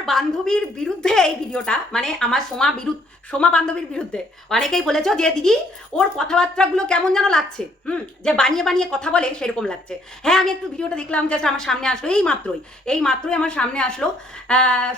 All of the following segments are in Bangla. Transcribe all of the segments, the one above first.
আমার বান্ধবীর বিরুদ্ধে এই ভিডিওটা মানে আমার সোমা বিরুদ্ধ, সোমা বান্ধবীর বিরুদ্ধে। অনেকেই বলেছ যে, দিদি, ওর কথাবার্তাগুলো কেমন যেন লাগছে? হুম, যে বানিয়ে বানিয়ে কথা বলে সেরকম লাগছে। হ্যাঁ আমি একটু ভিডিওটা দেখলাম, জাস্ট আমার সামনে আসলো, এই মাত্রই এই মাত্রই আমার সামনে আসলো।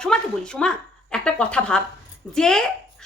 সোমাকে বলি, সোমা, একটা কথা ভাব, যে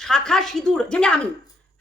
শাখা সিঁদুর, যেমনি আমি,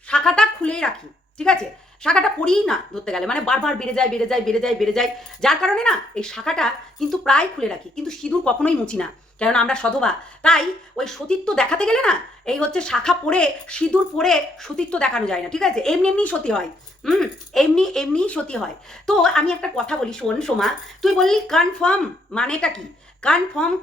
শাখাটা খুলেই রাখি, ঠিক আছে? শাখাটা পড়িই না ধরতে গেলে। মানে বারবার বেড়ে যায় বেড়ে যায় বেড়ে যায় বেড়ে যায়। যার কারণে না, এই শাখাটা কিন্তু প্রায় খুলে রাখি। কিন্তু সিঁদুর কখনোই মুছি না। কেননা আমরা সধবা। তাই ওই সতীত্ব দেখাতে গেলে না, এই হচ্ছে শাখা পরে সিঁদুর পরে সতীত্ব দেখানো যায় না। ঠিক আছে? এমনি এমনি সতী হয়। হুম? এমনি এমনি সতী হয়। তো আমি একটা কথা বলি, শোন সোমা। তুই বললি কনফার্ম মানেটা কি? কনফার্ম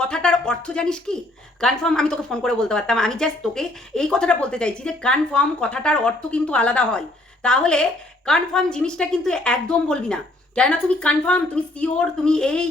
কথাটার অর্থ জানিস কি? কনফার্ম আমি তোকে ফোন করে বলতে পারতাম। আমি জাস্ট তোকে এই কথাটা বলতে চাইছি যে কনফার্ম কথাটার অর্থ কিন্তু আলাদা হয়। তাহলে কনফার্ম জিনিসটা কিন্তু একদম বলবি না। কেননা তুমি কনফার্ম তুমি সিওর তুমি এই,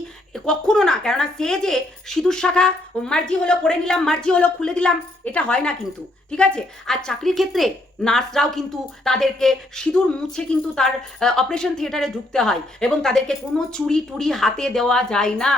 কখনো না। কেননা সে যে সিঁদুর শাখা, মার্জি হলো পরে নিলাম, মার্জি হলো খুলে দিলাম, এটা হয় না কিন্তু, ঠিক আছে? আর চাকরির ক্ষেত্রে নার্সরাও কিন্তু তাদেরকে সিঁদুর মুছে কিন্তু তার অপারেশন থিয়েটারে ঢুকতে হয় এবং তাদেরকে কোনো চুরি টুরি হাতে দেওয়া যায় না।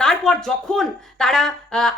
তারপর যখন তারা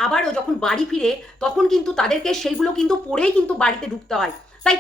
আবারও যখন বাড়ি ফিরে, তখন কিন্তু তাদেরকে সেইগুলো কিন্তু পরেই কিন্তু বাড়িতে ঢুকতে হয়। তাই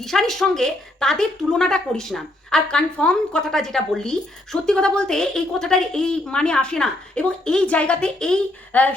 দিশানির সঙ্গে তাদের তুলনাটা করিস না। আর কনফার্ম কথাটা যেটা বললি, সত্যি কথা বলতে এই কথাটার এই মানে আসে না এবং এই জায়গাতে এই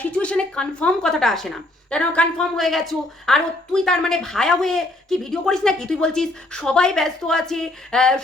সিচুয়েশনে কনফার্ম কথাটা আসে না। কেন কনফার্ম হয়ে গেছো? আর তুই তার মানে ভায়া হয়ে কি ভিডিও করিস না কি তুই বলছিস সবাই ব্যস্ত আছে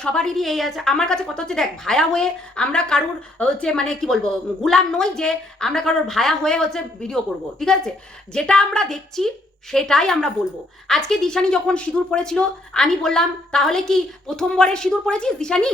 সবারই এই আছে। আমার কাছে কথা হচ্ছে দেখ, ভায়া হয়ে আমরা কারুর হচ্ছে মানে কি বলব, গুলাম নই যে আমরা কারোর ভায়া হয়ে হচ্ছে ভিডিও করব, ঠিক আছে? যেটা আমরা দেখছি সেটাই আমরা বলব। আজকে দিশানি যখন সিঁদুর পরেছিল আমি বললাম, তাহলে কি প্রথমবারের সিঁদুর পরেছিস দিশানি?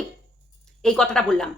এই কথাটা বললাম।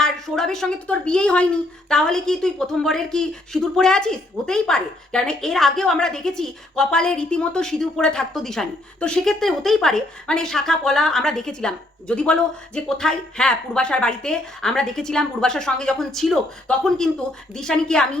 আর সৌরভের সঙ্গে তো তোর বিয়েই হয়নি। তাহলে কি তুই প্রথমবারের কি সিঁদুর পরে আছিস? হতেই পারে। কারণ এর আগেও আমরা দেখেছি কপালে রীতিমতো সিঁদুর পরে থাকতো দিশানি। তো সেক্ষেত্রে হতেই পারে। মানে শাখা পলা আমরা দেখেছিলাম। যদি বলো যে কোথায়? হ্যাঁ পূর্বাশার বাড়িতে আমরা দেখেছিলাম। পূর্বাশার সঙ্গে যখন ছিল, তখন কিন্তু দিশানিকে আমি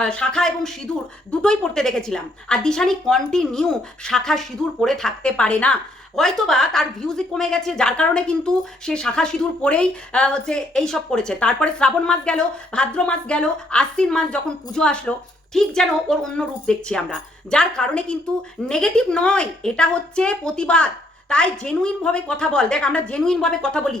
শাখা এবং সিঁদুর দুটোই পড়তে দেখেছিলাম। আর দিশানি কন্টিনিউ শাখা সিঁদুর পরে থাকতে পারে না। হয়তোবা তার ভিউজই কমে গেছে, যার কারণে কিন্তু সে শাখা সিঁদুর পরেই হচ্ছে এইসব করেছে। তারপরে শ্রাবণ মাস গেল, ভাদ্র মাস গেল, আশ্বিন মাস যখন পুজো আসলো, ঠিক যেন ওর অন্য রূপ দেখছি আমরা। যার কারণে কিন্তু নেগেটিভ নয়, এটা হচ্ছে প্রতিবাদ। তাই জেনুইন ভাবে কথা বল। দেখ, আমরা জেনুইন ভাবে কথা বলি।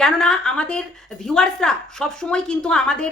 কেননা আমাদের ভিউয়ার্সরা সবসময় কিন্তু আমাদের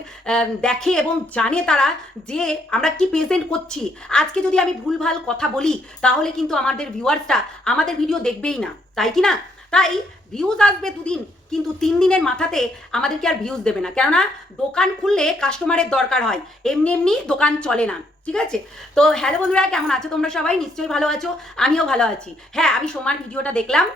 দেখে এবং জানে তারা যে আমরা কি প্রেজেন্ট করছি। আজকে যদি আমি ভুলভাল কথা বলি, তাহলে কিন্তু আমাদের ভিউয়ার্সরা আমাদের ভিডিও দেখবেই না। তাই কি না তাই ভিউজ আসবে দুদিন, কিন্তু তিন দিনের মাথাতে আমাদেরকে আর ভিউজ দেবে না। কেননা দোকান খুললে কাস্টমারের দরকার হয়। এমনি এমনি দোকান চলে না। ঠিক আছে? তো হ্যালো বন্ধুরা, কেমন আছো তোমরা সবাই? নিশ্চয়ই ভালো আছো, আমিও ভালো আছি। হ্যাঁ আমি সোমার ভিডিওটা দেখলাম।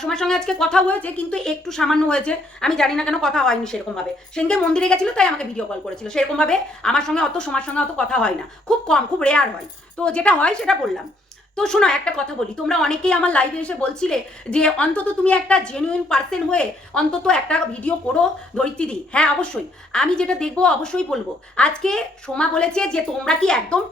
সোমার সঙ্গে আজকে কথা হয়েছে, কিন্তু একটু সামান্য হয়েছে। আমি জানি না কেন কথা হয়নি সেরকম ভাবে সেদিনকে মন্দিরে গেছিল, তাই আমাকে ভিডিও কল করেছিল। সেরকমভাবে আমার সঙ্গে অত, সোমার সঙ্গে অত কথা হয় না। খুব কম, খুব রেয়ার হয়। তো যেটা হয়, সেটা বললাম। তো শোনো, একটা কথা বলি। তোমরা অনেকেই আমার লাইভে এসে বলছিলে যে, অন্তত তুমি একটা জেনুইন পার্সন হয়ে অন্তত একটা ভিডিও করো ধরিত্রীদি হ্যাঁ অবশ্যই। আমি যেটা দেখব, অবশ্যই বলব। আজকে সোমা বলেছে যে, তোমরা কি একদম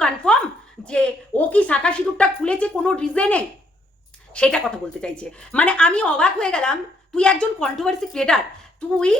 কনফার্ম যে, ও কি শাখা সিঁদুরটা খুলেছে কোনো রিজনে সেটা কথা বলতে চাইছে। মানে আমি অবাক হয়ে গেলাম, তুই একজন কন্ট্রোভার্সি ক্রিয়েটার তুই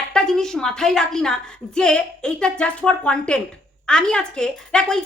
একটা জিনিস মাথায় রাখলি না যে, এইটা জাস্ট ফর কন্টেন্ট আমি আজকে, দেখ ওই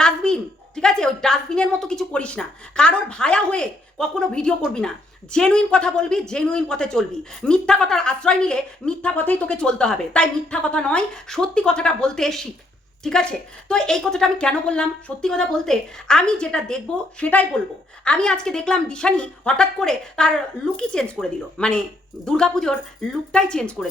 ডাস্টবিন ঠিক আছে? ওই ডাস্টবিনের মতো কিছু করিস না। কারোর ভায়া হয়ে কখনো ভিডিও করবি না। জেনুইন কথা বলবি জেনুইন পথে চলবি। মিথ্যা কথার আশ্রয় নিলে মিথ্যা পথেই তোকে চলতে হবে। তাই মিথ্যা কথা নয়, সত্যি কথাটা বলতে শিখ। ঠিক আছে? তো এই কথাটা আমি কেন বললাম? সত্যি কথা বলতে আমি যেটা দেখব সেটাই বলব। আমি আজকে দেখলাম দিশানি হঠাৎ করে তার লুকই চেঞ্জ করে দিল। মানে দুর্গাপুজোর লুকটাই চেঞ্জ করে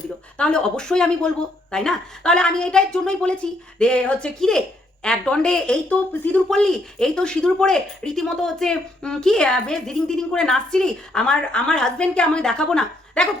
দিল। তাহলে অবশ্যই আমি বলব, তাই না? তাহলে আমি এটার জন্যই বলেছি যে, হচ্ছে কি রে? এক দণ্ডে এই তো সিঁদুর পড়লি, এই তো সিঁদুর পরে রীতিমতো হচ্ছে কি বেশ দিদিং দিদিং করে নাচছিলি, আমার আমার হাজব্যান্ডকে আমি দেখাবো না। দেখো,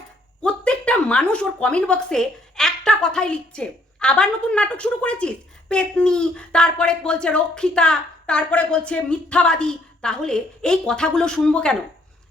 প্রত্যেকটা মানুষ ওর কমেন্ট বক্সে একটা কথাই লিখছে, আবার নতুন নাটক শুরু করেছিস? পেতনি, তারপরে বলছে রক্ষিতা, তারপরে বলছে মিথ্যাবাদী, তাহলে এই কথাগুলো শুনব কেন?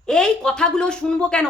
এই কথাগুলো শুনব কেন?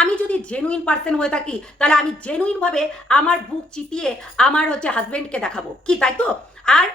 আমি যদি জেনুইন পার্সন হয়ে থাকি, তাহলে আমি জেনুইনভাবে আমার বুক চিতিয়ে আমার হচ্ছে হাজবেন্ডকে দেখাবো। কি, তাই তো? আর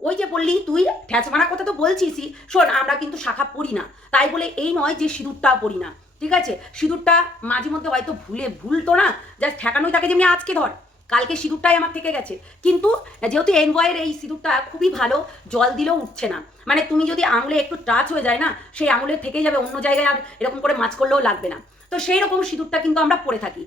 ওই যে বললি তুই ঠ্যাচ মারা কথা তো বলছিসই। শোন, আমরা কিন্তু শাখা পড়ি না। তাই বলে এই নয় যে সিঁদুরটাও পড়ি না। ঠিক আছে? সিঁদুরটা মাঝে মধ্যে হয়তো ভুলে, ভুল তো না জাস্ট ঠেকানোই থাকে যেমনি আজকে ধর। কালকে সিঁদুরটাই আমার থেকে গেছে। কিন্তু যেহেতু এনভয়ের এই সিঁদুরটা খুবই ভালো, জল দিলেও উঠছে না। মানে তুমি যদি আঙুলে একটু টাচ হয়ে যায় না, সেই আঙুলে থেকে যাবে, অন্য জায়গায় আর এরকম করে মাছ করলেও লাগবে না। তো সেই রকম সিঁদুরটা কিন্তু আমরা পরে থাকি।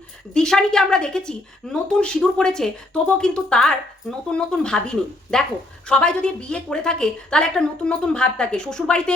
দিশানিকে আমরা দেখেছি, নতুন সিঁদুর পরেছে, তবুও কিন্তু তার নতুন নতুন ভাবই নেই। দেখো, সবাই যদি বিয়ে করে থাকে, তাহলে একটা নতুন নতুন ভাব থাকে। শ্বশুর বাড়িতে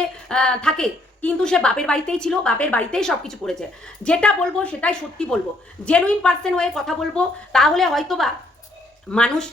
থাকে, কিন্তু সে বাপের বাড়িতেই ছিল, বাপের বাড়িতেই সব কিছু করেছে। যেটা বলব, সেটাই সত্যি বলব। জেনুইন পার্সন হয়ে কথা বলব, তাহলে হয়তোবা মানুষ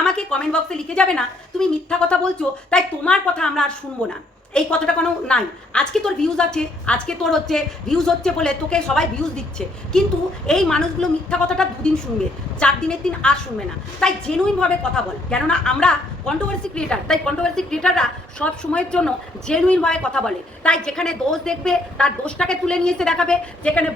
আমাকে কমেন্ট বক্সে লিখে যাবে না। তুমি মিথ্যা কথা বলছো, তাই তোমার কথা আমরা আর শুনব না। এই কথাটা কোনো নাই। আজকে তোর ভিউজ আছে, আজকে তোর হচ্ছে ভিউজ হচ্ছে বলে তোকে সবাই ভিউজ দিচ্ছে। কিন্তু এই মানুষগুলো মিথ্যা কথাটা দুদিন শুনবে, চার দিনের দিন আর শুনবে না। তাই জেনুইনভাবে কথা বল। কেননা আমরা কন্ট্রোভার্সি ক্রিয়েটার তাই কন্ট্রোভার্সি ক্রিয়েটাররা সব সময়ের জন্য জেনুইন জেনুইনভাবে কথা বলে। তাই যেখানে দোষ দেখবে, তার দোষটাকে তুলে নিয়ে এসে দেখাবে। যেখানে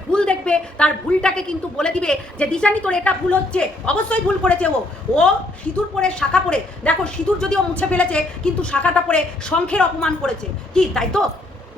ভুল দেখবে, তার ভুলটাকে কিন্তু বলে দিবে যে, দিশানি, তোর এটা ভুল হচ্ছে। অবশ্যই ভুল করেছে ও। ও সিঁদুর পরে শাখা পরে, দেখো সিঁদুর যদিও মুছে ফেলেছে, কিন্তু শাখাটা পরে শঙ্খের অপমান করেছে। কি, তাই তো?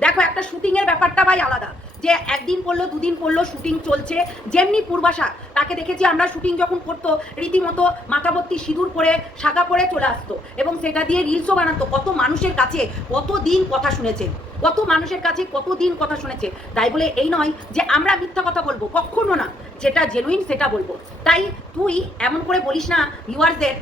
দেখো একটা শুটিং এর ব্যাপারটা ভাই আলাদা। যে একদিন পড়ল, দুদিন পড়ল শুটিং চলছে। যেমনি পূর্বাশা, তাকে দেখেছি আমরা শুটিং যখন করতো, রীতিমতো মাথাভর্তি সিঁদুর পরে শাখা পরে চলে আসতো এবং সেটা দিয়ে রিলসও বানাতো। কত মানুষের কাছে কত দিন কথা শুনেছে, কত মানুষের কাছে কত দিন কথা শুনেছে। তাই বলে এই নয় যে আমরা মিথ্যা কথা বলব, কখনো না। যেটা জেনুইন সেটা বলব। তাই তুই এমন করে বলিস না ভিউয়ার্সদের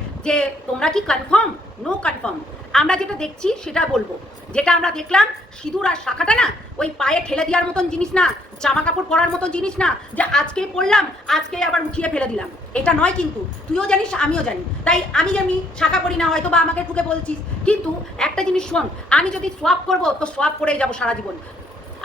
যে তোমরা কি কনফার্ম নো কনফার্ম আমরা যেটা দেখছি, সেটা বলব। যেটা আমরা দেখলাম, সিঁদুর আর শাখাটা না, ওই পায়ে ঠেলে দেওয়ার মতন জিনিস না জামা কাপড় পরার মতন জিনিস না, যে আজকে পরলাম, আজকে আবার উঠিয়ে ফেলে দিলাম। এটা নয় কিন্তু, তুইও জানিস, আমিও জানি। তাই আমি যেমনি শাখা পরি না, হয়তো বা আমাকে ঠুকে বলছিস। কিন্তু একটা জিনিস শোন, আমি যদি সোয়াপ করব, তো সোয়াপ করেই যাব সারা জীবন।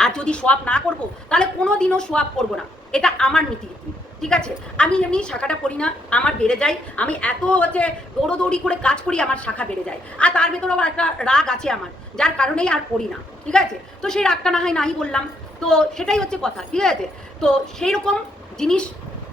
আর যদি সোয়াপ না করব, তাহলে কোনো দিনও সোয়াপ করব না। এটা আমার নীতি। ঠিক আছে? আমি এমনি শাখাটা পড়ি না, আমার বেড়ে যায়। আমি এত হচ্ছে দৌড়োদৌড়ি করে কাজ করি, আমার শাখা বেড়ে যায়। আর তার ভেতরে আবার একটা রাগ আছে আমার, যার কারণেই আর পড়ি না, ঠিক আছে? তো সেই রাগটা না হয় নাই বললাম। তো সেটাই হচ্ছে কথা, ঠিক আছে? তো সেই রকম জিনিস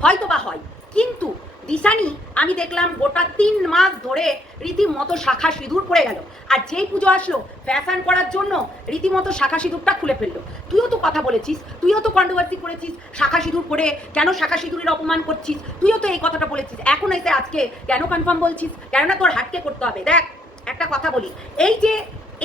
হয়তো বা হয়, কিন্তু দিশানি আমি দেখলাম গোটা তিন মাস ধরে রীতিমতো শাখা সিঁদুর পড়ে গেল। আর যেই পুজো আসলো ফ্যাশন করার জন্য রীতিমতো শাখা সিঁদুরটা খুলে ফেলল। তুইও তো কথা বলেছিস, তুইও তো কন্ট্রোভার্সি করেছিস, শাখা সিঁদুর পরে কেন শাখা সিঁদুরের অপমান করছিস? তুইও তো এই কথাটা বলেছিস। এখন এসে আজকে কেন কনফার্ম বলছিস? কেননা তোর হাটকে করতে হবে? দেখ, একটা কথা বলি। এই যে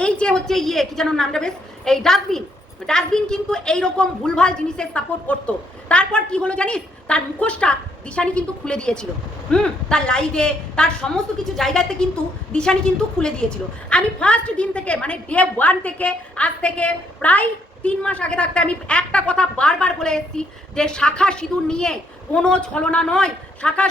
এই যে হচ্ছে ইয়ে কি যেন নামটা বেশ? এই ডাস্টবিন। ডাস্টবিন কিন্তু এইরকম ভুলভাল জিনিসের সাপোর্ট করতো। তারপর কি হলো জানিস? তার মুখোশটা দিশানি কিন্তু খুলে দিয়েছিল। হুম। তার লাইভে তার সমস্ত কিছু জায়গাতে কিন্তু দিশানি কিন্তু খুলে দিয়েছিল। আমি ফার্স্ট দিন থেকে মানে ডে ওয়ান থেকে আজ থেকে প্রায় তিন মাস আগে থাকতে আমি একটা কথা বারবার বলে এসেছি যে শাখা সিঁদুর নিয়ে কোনো ছলনা নয় শাখা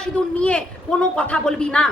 সিঁদুর নিয়ে কোনো কথা বলবি না।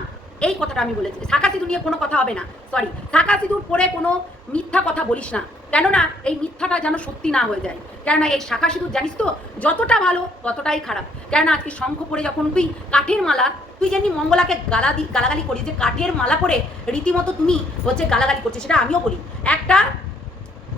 এই কথাটা আমি বলেছি। শাখা সিঁদুর নিয়ে কোনো কথা হবে না। সরি শাখা সিঁদুর পরে কোনো মিথ্যা কথা বলিস না। কেননা এই মিথ্যাটা যেন সত্যি না হয়ে যায়। কেননা এই শাখা সিঁদুর জানিস তো, যতটা ভালো ততটাই খারাপ। কেননা আজকে শঙ্খ পরে যখন তুই কাঠের মালা, তুই যেমনি মঙ্গলাকে গালা দি গালাগালি করি যে কাঠের মালা পরে রীতিমতো তুমি হচ্ছে গালাগালি করছিস, সেটা আমিও বলি। একটা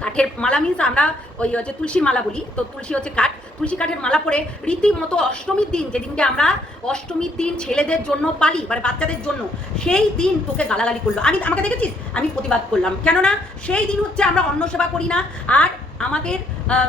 কাঠের মালা মিন্স আমরা ওই হচ্ছে তুলসীর মালা বলি। তো তুলসী হচ্ছে কাঠ। তুলসী কাঠের মালা পরে রীতিমতো অষ্টমীর দিন, যেদিনকে আমরা অষ্টমীর দিন ছেলেদের জন্য পালি মানে বাচ্চাদের জন্য, সেই দিন তোকে গালাগালি করল। আমি, আমাকে দেখেছিস? আমি প্রতিবাদ করলাম। কেননা সেই দিন হচ্ছে আমরা অন্ন সেবা করি না, আর আমাদের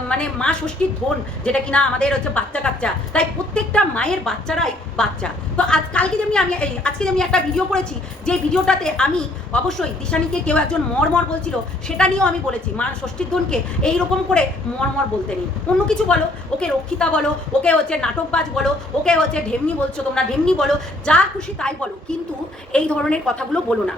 মানে মা ষষ্ঠীর ধন, যেটা কিনা আমাদের হচ্ছে বাচ্চা কাচ্চা। তাই প্রত্যেকটা মায়ের বাচ্চারাই বাচ্চা। তো আজ কালকে যেমনি আমি এই আজকে যেমনি একটা ভিডিও করেছি, যে ভিডিওটাতে আমি অবশ্যই দিশানিকে কেউ একজন মরমর বলছিল, সেটা নিয়েও আমি বলেছি, মা ষষ্ঠীর ধনকে এইরকম করে মরমর বলতে নেই। অন্য কিছু বলো, ওকে রক্ষিতা বলো, ওকে হচ্ছে নাটকবাজ বলো, ওকে হচ্ছে ঢেমনি বলছো, তোমরা ঢেমনি বলো, যা খুশি তাই বলো, কিন্তু এই ধরনের কথাগুলো বলো না।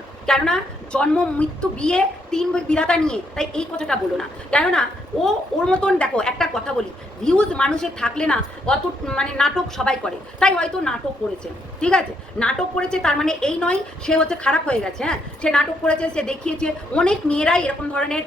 কেননা জন্ম, মৃত্যু, বিয়ে, তিন বিধাতা নিয়ে। তাই এই কথাটা বলো না। কেননা, ও, ওর মতন দেখো, একটা কথা বলি ভিউজ মানুষের থাকলে না, অত মানে নাটক সবাই করে। তাই হয়তো নাটক করেছে, ঠিক আছে? নাটক করেছে তার মানে এই নয়, সে হচ্ছে খারাপ হয়ে গেছে হ্যাঁ? সে নাটক করেছে, সে দেখিয়েছে, অনেক মেয়েরাই এরকম ধরনের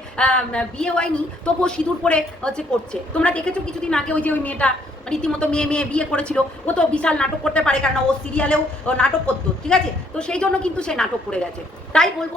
বিয়ে হয়নি, তবুও সিঁদুর পরে হচ্ছে করছে। তোমরা দেখেছ কিছুদিন আগে ওই যে ওই মেয়েটা রীতিমতো মেয়ে মেয়ে বিয়ে করেছিল। ও তো বিশাল নাটক করতে পারে কারণ ও সিরিয়ালেও নাটক করতো, ঠিক আছে? তো সেই জন্য কিন্তু সে নাটক করে গেছে। তাই বলব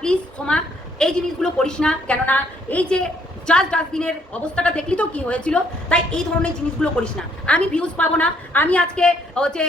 প্লিজ সোমা, এই জিনিসগুলো করিস না, কেননা এই যে জাস্ট ডাস্টবিনের অবস্থাটা দেখলি তো কি হয়েছিল? তাই এই ধরনের জিনিসগুলো করিস না। আমি ভিউজ পাবো না। আমি আজকে হচ্ছে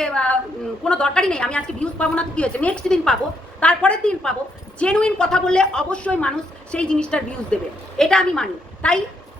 কোনো দরকারই নেই। আমি আজকে ভিউজ পাবো না তো কী হয়েছে? নেক্সট দিন পাবো। তারপরের দিন পাবো। জেনুইন কথা বললে অবশ্যই মানুষ সেই জিনিসটার ভিউজ দেবে। এটা আমি মানি। তাই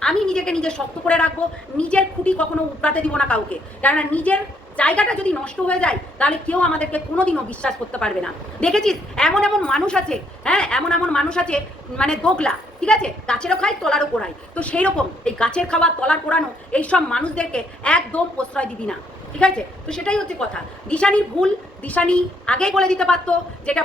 আমি নিজেকে নিজে শক্ত করে রাখব, নিজের খুঁটি কখনো উপড়াতে দিব না কাউকে। কেননা নিজের জায়গাটা যদি নষ্ট হয়ে যায়, তাহলে কেউ আমাদেরকে কোনোদিনও বিশ্বাস করতে পারবে না। দেখেছিস? এমন এমন মানুষ আছে হ্যাঁ? এমন এমন মানুষ আছে মানে দোগলা, ঠিক আছে? গাছেরও খায় তলারও পোড়ায় তো সেই রকম এই গাছের খাওয়া তলার পোড়ানো, এইসব মানুষদেরকে একদম প্রশ্রয় দিবি না। ঠিক আছে? তো সেটাই হচ্ছে কথা। দিশানির ভুল দিশানি আগেই বলে দিতে পারতো, যেটা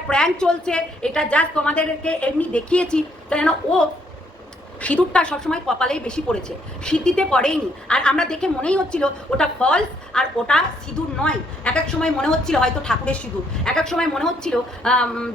প্র্যাঙ্ক চলছে, এটা জাস্ট তোমাদেরকে এমনি দেখিয়েছি কেন ও সিঁদুরটা সবসময় কপালেই বেশি পড়েছে। সিদ্ধিতে পড়েইনি। আর আমরা দেখে মনেই হচ্ছিল ওটা ফলস আর ওটা সিঁদুর নয়। এক এক সময় মনে হচ্ছিল হয়তো ঠাকুরের সিঁদুর। এক এক সময় মনে হচ্ছিল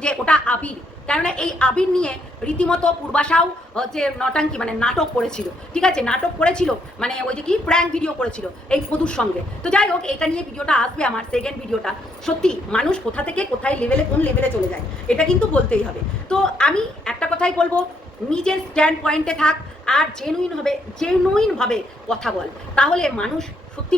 যে ওটা আবির। কেননা এই আবির নিয়ে রীতিমতো পূর্বাশাও হচ্ছে নটাঙ্কি মানে নাটক করেছিল। ঠিক আছে? নাটক করেছিল মানে ওই যে কি? প্র্যাঙ্ক ভিডিও করেছিল এই পদুর সঙ্গে। তো যাই হোক, এটা নিয়ে ভিডিওটা আসবে আমার সেকেন্ড ভিডিওটা সত্যি, মানুষ কোথা থেকে কোথায় লেভেলে কোন লেভেলে চলে যায়, এটা কিন্তু বলতেই হবে। তো আমি একটা কথাই বলব নিজের স্ট্যান্ড পয়েন্টে থাক আর জেনুইন হবে জেনুইন ভাবে কথা বল। তাহলে মানুষ সত্যি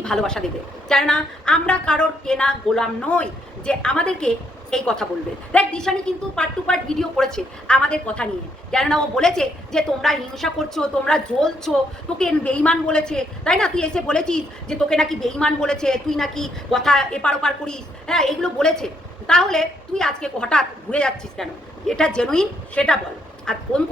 ভালোবাসা দেবে। কেননা আমরা কারোর কেনা গোলাম নই যে আমাদেরকে এই কথা বলবে। দেখ, দিশানি কিন্তু পার্ট টু পার্ট ভিডিও করেছে আমাদের কথা নিয়ে। কেননা ও বলেছে যে, তোমরা হিংসা করছ, তোমরা জ্বলছো, তোকে বেইমান বলেছে। তাই না? তুই এসে বলেছিস যে, তোকে নাকি বেইমান বলেছে, তুই নাকি কথা এপার ওপার করিস। হ্যাঁ এগুলো বলেছে। তাহলে তুই আজকে হঠাৎ ঘুরে যাচ্ছিস কেন? এটা জেনুইন সেটা বল। আর কোন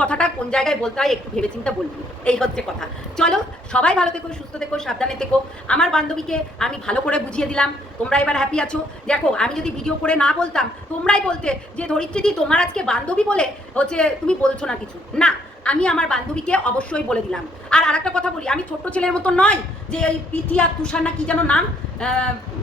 কথাটা কোন জায়গায় বলতে হয় একটু ভেবে চিন্তা বলবি। এই হচ্ছে কথা। চলো, সবাই ভালো থেকো, সুস্থ থেকো, সাবধানে থেকো। আমার বান্ধবীকে আমি ভালো করে বুঝিয়ে দিলাম। তোমরা এবার হ্যাপি আছো? দেখো, আমি যদি ভিডিও করে না বলতাম, তোমরাই বলতে যে ধরিত্রীদি, তোমার আজকে বান্ধবী বলে হচ্ছে তুমি বলছো না কিছু। না আমি আমার বান্ধবীকে অবশ্যই বলে দিলাম। আর আরেকটা কথা বলি, আমি ছোট্ট ছেলের মতো নয় যে ওই প্রীতি আর তুষার না কি যেন নাম?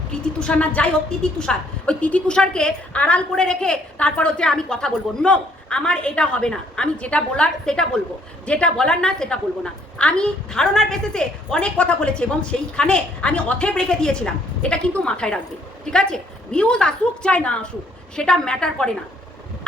প্রীতি তুষার না, যাই হোক তিথি তুষার। ওই তিথি তুষারকে আড়াল করে রেখে তারপর হচ্ছে আমি কথা বলব। নো আমার এটা হবে না। আমি যেটা বলার সেটা বলব। যেটা বলার না, সেটা বলব না। আমি ধারণার বেসিসে অনেক কথা বলেছি এবং সেইখানে আমি অথেব রেখে দিয়েছিলাম। এটা কিন্তু মাথায় রাখবে। ঠিক আছে? ভিউজ আসুক চাই না আসুক, সেটা ম্যাটার করে না।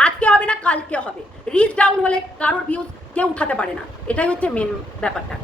আজকে হবে না, কালকে হবে। রিচ ডাউন হলে কারোর ভিউজ কেউ উঠাতে পারে না। এটাই হচ্ছে মেন ব্যাপারটা।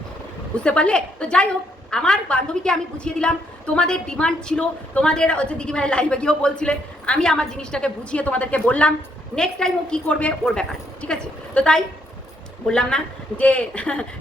বুঝতে পারলে? তো যাই হোক, আমার বান্ধবীকে আমি বুঝিয়ে দিলাম, তোমাদের ডিমান্ড ছিল, তোমাদের হচ্ছে দিদিভাই লাইভে গিয়েও বলছিলে, আমি আমার জিনিসটাকে বুঝিয়ে তোমাদেরকে বললাম নেক্সট টাইম ও কী করবে ওর ব্যাপার, ঠিক আছে? তো তাই বললাম না যে,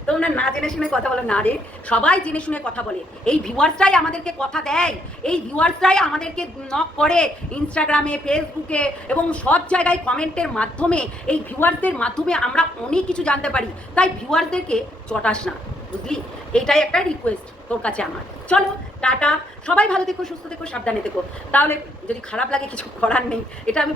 তোমরা না জেনে শুনে কথা বলো। না রে, সবাই জেনে শুনে কথা বলে। এই ভিউয়ার্সরাই আমাদেরকে কথা দেয়। এই ভিউয়ার্সরাই আমাদেরকে নক করে ইনস্টাগ্রামে ফেসবুকে এবং সব জায়গায় কমেন্টের মাধ্যমে, এই ভিউয়ার্সদের মাধ্যমে আমরা অনেক কিছু জানতে পারি। তাই ভিউয়ার্সদেরকে চটাস না, বুঝলি? এইটাই একটা রিকোয়েস্ট তোর কাছে আমার। চলো, টাটা। সবাই ভালো থেকো, সুস্থ থেকো, সাবধানে থেকো। তাহলে যদি খারাপ লাগে, কিছু করার নেই। এটা আমি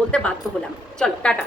বলতে বাধ্য হলাম। চলো, টাটা।